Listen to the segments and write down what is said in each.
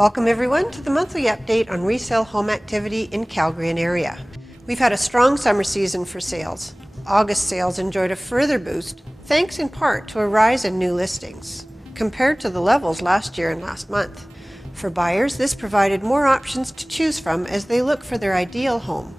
Welcome everyone to the monthly update on resale home activity in Calgary and area. We've had a strong summer season for sales. August sales enjoyed a further boost thanks in part to a rise in new listings compared to the levels last year and last month. For buyers, this provided more options to choose from as they look for their ideal home.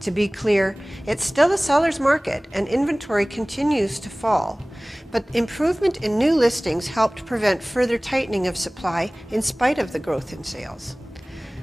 To be clear, it's still a seller's market and inventory continues to fall, but improvement in new listings helped prevent further tightening of supply in spite of the growth in sales.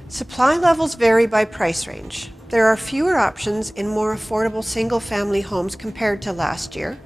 Supply levels vary by price range. There are fewer options in more affordable single family homes compared to last year.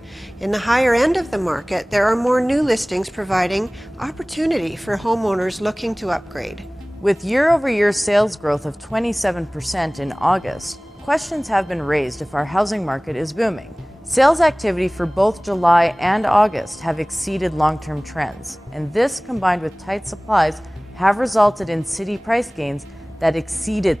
In the higher end of the market, there are more new listings providing opportunity for homeowners looking to upgrade. With year over year sales growth of 27% in August, questions have been raised if our housing market is booming. Sales activity for both July and August have exceeded long term trends, and this combined with tight supplies have resulted in city price gains that exceeded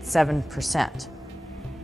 7%.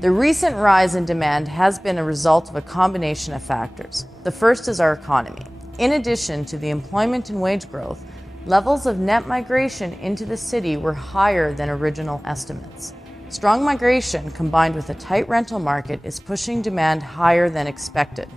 The recent rise in demand has been a result of a combination of factors. The first is our economy. In addition to the employment and wage growth, levels of net migration into the city were higher than original estimates. Strong migration combined with a tight rental market is pushing demand higher than expected.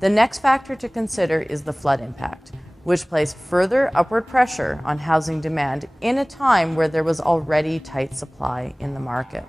The next factor to consider is the flood impact, which placed further upward pressure on housing demand in a time where there was already tight supply in the market.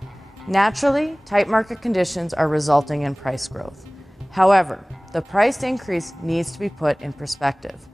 Naturally, tight market conditions are resulting in price growth. However, the price increase needs to be put in perspective.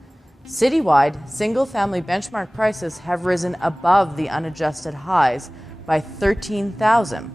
Citywide, single family benchmark prices have risen above the unadjusted highs by 13,000.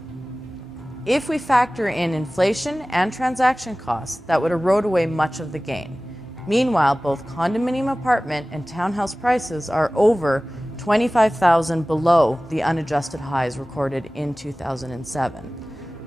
If we factor in inflation and transaction costs, that would erode away much of the gain. Meanwhile, both condominium apartment and townhouse prices are over 25,000 below the unadjusted highs recorded in 2007.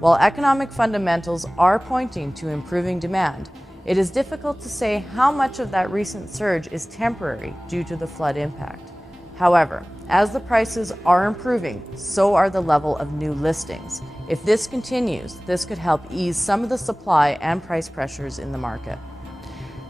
While economic fundamentals are pointing to improving demand, it is difficult to say how much of that recent surge is temporary due to the flood impact. However, as the prices are improving, so are the level of new listings. If this continues, this could help ease some of the supply and price pressures in the market.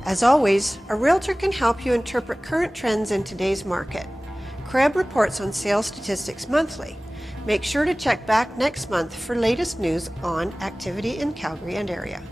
As always, a realtor can help you interpret current trends in today's market. CREB reports on sales statistics monthly. Make sure to check back next month for latest news on activity in Calgary and area.